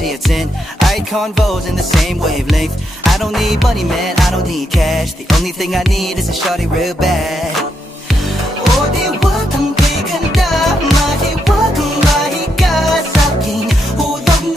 energy, a 10 I convos in the same wavelength. I don't need money, man, I don't need cash. The only thing I need is a shawty real bad.